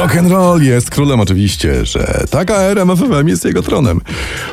Rock and roll jest królem oczywiście, że taka RMF FM jest jego tronem.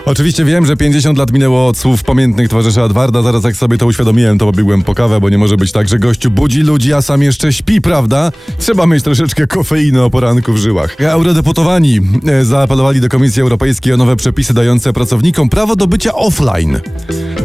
Oczywiście wiem, że 50 lat minęło od słów pamiętnych towarzysza Edwarda, zaraz jak sobie to uświadomiłem, to pobiegłem po kawę, bo nie może być tak, że gościu budzi ludzi, a sam jeszcze śpi, prawda? Trzeba mieć troszeczkę kofeiny o poranku w żyłach. Eurodeputowani e, zaapelowali do Komisji Europejskiej o nowe przepisy dające pracownikom prawo do bycia offline.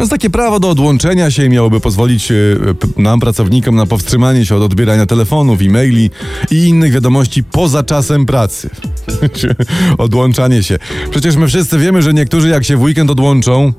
Jest takie prawo do odłączenia się miałoby pozwolić e, nam, pracownikom, na powstrzymanie się od odbierania telefonów, e-maili i innych wiadomości poza czasem pracy. Odłączanie się. Przecież my wszyscy wiemy, że niektórzy jak się w weekend odłączą,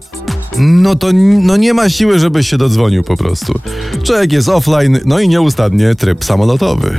no to no nie ma siły, żebyś się dodzwonił po prostu. Człowiek jest offline, no i nieustannie tryb samolotowy.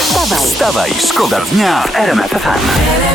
Wstawaj, Wstawaj, szkoda dnia w.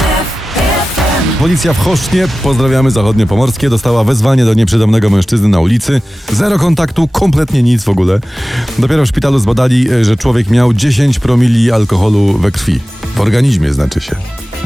Policja w Choszcznie, pozdrawiamy zachodnie pomorskie, dostała wezwanie do nieprzytomnego mężczyzny na ulicy. Zero kontaktu, kompletnie nic w ogóle. Dopiero w szpitalu zbadali, e, że człowiek miał 10 promili alkoholu we krwi. W organizmie znaczy się.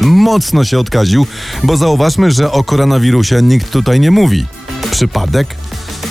Mocno się odkaził, bo zauważmy, że o koronawirusie nikt tutaj nie mówi. Przypadek?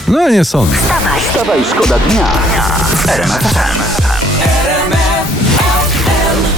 No nie sądzę. Wstawaj, szkoda dnia FM.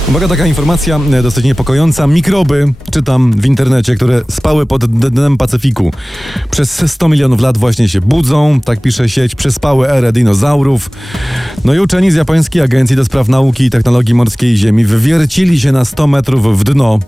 Uwaga, taka informacja e, dosyć niepokojąca. Mikroby, czytam w internecie, które spały pod dnem Pacyfiku. Przez 100 milionów lat właśnie się budzą, tak pisze sieć, przespały erę dinozaurów. No i uczeni z japońskiej agencji do spraw nauki i technologii morskiej Ziemi wywiercili się na 100 metrów w dno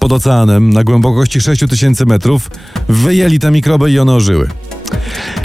pod oceanem na głębokości 6000 metrów, wyjęli te mikroby i one ożyły.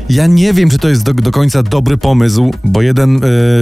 Ja nie wiem, czy to jest do, do końca dobry pomysł, bo jeden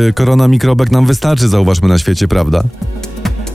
yy, koronamikrobek nam wystarczy, zauważmy na świecie, prawda?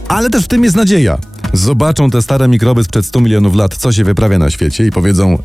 Ale też w tym jest nadzieja. Zobaczą te stare mikroby sprzed 100 milionów lat, co się wyprawia na świecie i powiedzą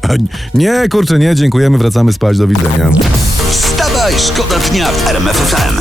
nie, kurczę, nie, dziękujemy, wracamy spać, do widzenia. Wstawaj, szkoda dnia w RMF FM.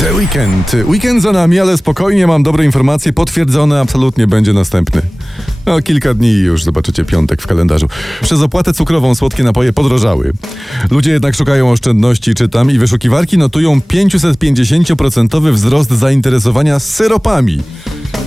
The weekend. Weekend za nami, ale spokojnie mam dobre informacje, potwierdzone absolutnie będzie następny. No, kilka dni już zobaczycie piątek w kalendarzu. Przez opłatę cukrową słodkie napoje podrożały. Ludzie jednak szukają oszczędności, czytam, i wyszukiwarki notują 550% wzrost zainteresowania syropami.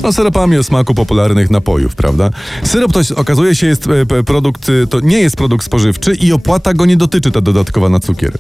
No, syropami o smaku popularnych napojów, prawda? Syrop to okazuje się jest e, produkt, e, to nie jest produkt spożywczy i opłata go nie dotyczy, ta dodatkowa na cukier.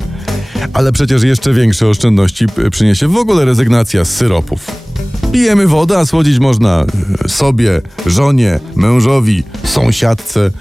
Ale przecież jeszcze większe oszczędności p- przyniesie w ogóle rezygnacja z syropów. Pijemy wodę, a słodzić można e, sobie, żonie, mężowi, sąsiadce.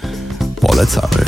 Polecamy.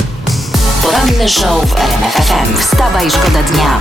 poranny show w RMF FM. Wstawaj, szkoda dnia.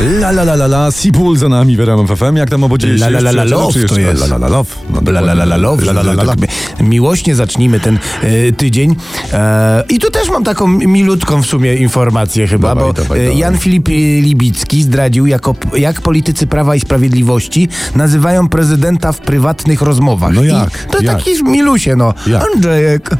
La la la la la, Sipul za nami w RMF FM. Jak tam obodzieje się? La la la la love to jest. La la la love. No, La la la la love, La la la la. miłośnie zacznijmy ten e, tydzień. E, I tu też mam taką milutką w sumie informację chyba, Dawaj, bo dawaj, e, dawaj. Jan Filip Libicki zdradził, jako, jak politycy Prawa i Sprawiedliwości nazywają prezydenta w prywatnych rozmowach. No I jak? to Jak? taki milusie, no. Jak? Andrzejek.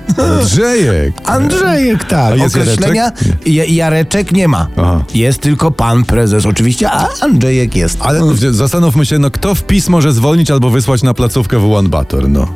Andrzejek. Andrzejek, tak. Określenia Ja- Jareczek nie ma. Aha. Jest tylko pan prezes oczywiście, a Andrzejek jest. Ale no, zastanówmy się, no kto w PiS może zwolnić albo wysłać na placówkę w One Bator, no.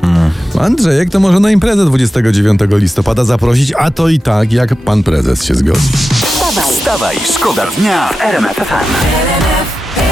Andrzejek to może na imprezę 29 listopada zaprosić, a to i tak, jak pan prezes się zgodzi. Wstawaj, Wstawaj, szkoda dnia w RMF FM.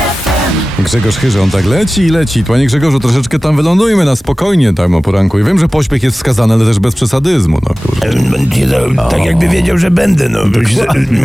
Grzegorz Chyży, on tak leci i leci. Panie Grzegorzu, troszeczkę tam wylądujmy na spokojnie tam o poranku. I wiem, że pośpiech jest wskazany, ale też bez przesadyzmu, no. Będzie to, tak jakby wiedział, że będę. No.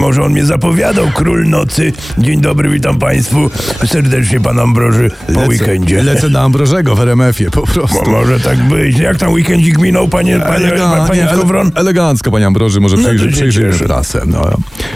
Może on mnie zapowiadał. Król nocy. Dzień dobry, witam Państwu. Serdecznie Pan Ambroży po weekendzie. Lecę na Ambrożego w RMF-ie, po prostu. Mo- Może tak być. Jak tam weekendzik minął, panie, panie, panie nie, Skowron? ele- elegancko, panie Ambroży, może No się przyjrzymy cieszę. trasę. No.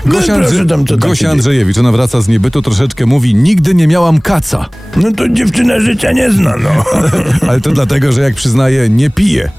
No, Gosia, Andrze- Gosia Andrzejewicz, ona wraca z niebytu, troszeczkę mówi, nigdy nie miałam kaca. No to dziewczyna życia nie zna, no. Ale to dlatego, że jak przyznaje, nie pije.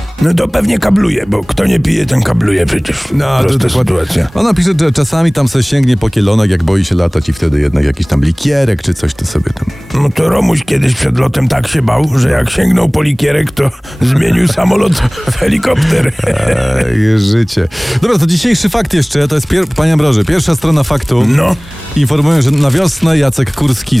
No to pewnie kabluje, bo kto nie pije, ten kabluje przecież. No, to dokładnie. sytuacja. Ona pisze, że czasami tam se sięgnie po kielonek, jak boi się latać i wtedy jednak jakiś tam likierek czy coś to sobie tam. No to Romuś kiedyś przed lotem tak się bał, że jak sięgnął po likierek, to zmienił samolot w helikopter. Ej, życie. Dobra, to dzisiejszy fakt jeszcze, to jest, pier... panie Ambroży, pierwsza strona faktu. No. Informują, że na wiosnę Jacek Kurski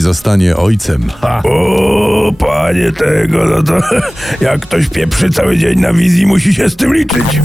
zostanie ojcem. O, panie tego, no to jak ktoś pieprzy cały dzień na wizji, musi się z tym liczyć.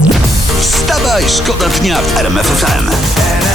Wstawaj, szkoda dnia w RMF FM.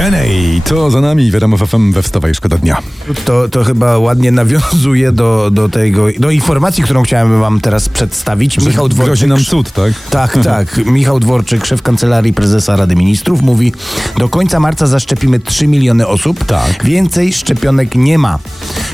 NA, to za nami w RMF FM we Wstawaj Szkoda Dnia. To, to chyba ładnie nawiązuje do, do tego, do informacji, którą chciałem wam teraz przedstawić. Michał Dworczyk. Grozi nam cud, tak? Tak, tak. Michał Dworczyk, szef Kancelarii Prezesa Rady Ministrów, mówi: Do końca marca zaszczepimy 3 miliony osób. Tak. Więcej szczepionek nie ma.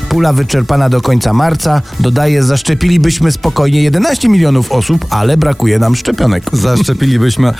Pula wyczerpana do końca marca. Dodaje, zaszczepilibyśmy spokojnie 11 milionów osób, ale brakuje nam szczepionek. Zaszczepilibyśmy.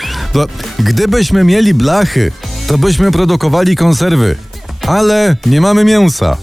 Gdybyśmy mieli blachy, to byśmy produkowali konserwy. Ale nie mamy mięsa.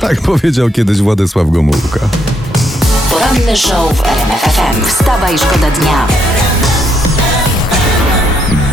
Tak powiedział kiedyś Władysław Gomułka. Poranny show w RMF FM. Wstawaj, szkoda dnia.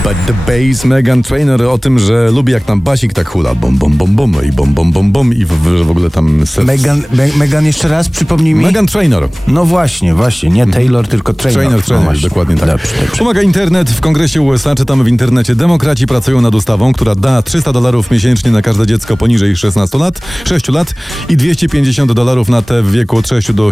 But the bass Megan Trainer o tym, że lubi jak tam basik tak hula. Bom, bom, bom, bom i bom, bom, bom, bom i w, w, ogóle tam... Ser... Megan, Me- Megan, jeszcze raz przypomnij mi. Megan Trainer. No właśnie, właśnie. Nie Taylor, tylko Trainer. Trainer, no trainer, dokładnie tak. Dobrze, dobrze. Pomaga internet. W kongresie USA czytamy w internecie. Demokraci pracują nad ustawą, która da 300 dolarów miesięcznie na każde dziecko poniżej 16 lat, 6 lat i 250 dolarów na te w wieku od 6 do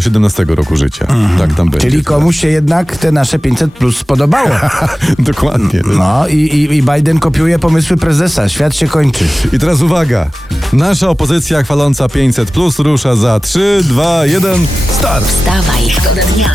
17 roku życia. Tak tam będzie. Czyli komuś się jednak te nasze 500 plus spodobało. Dokładnie. No i, i, i Biden kopiuje pomysły prezesa. Świat się kończy. I teraz uwaga. Nasza opozycja chwaląca 500 plus rusza za 3, 2, 1, start. Wstawaj, szkoda dnia.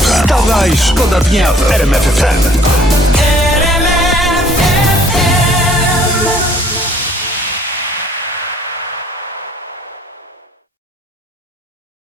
Wstawaj, szkoda dnia w RMF FM.